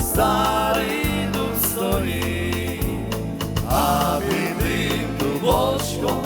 старий дух стоїть, а під тим дубочком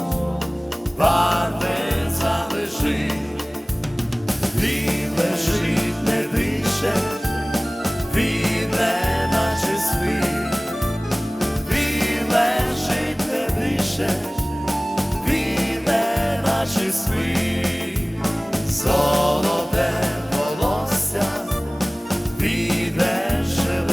парне залежить. і лежить,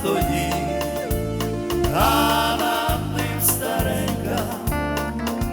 стоїть, а над ним старенька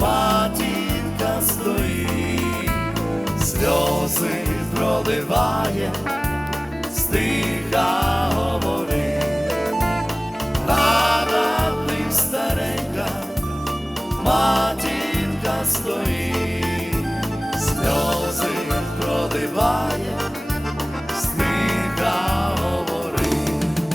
матінка стоїть, сльози проливає, стиха говорить, а над ним старенька матінка стоїть, сльози проливає,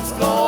what's going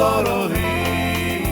дорогий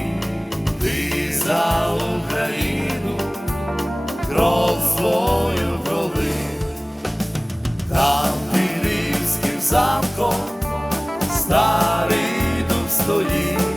ти за Україну кров свою пролив, там Львівським замком старий дух стоїть,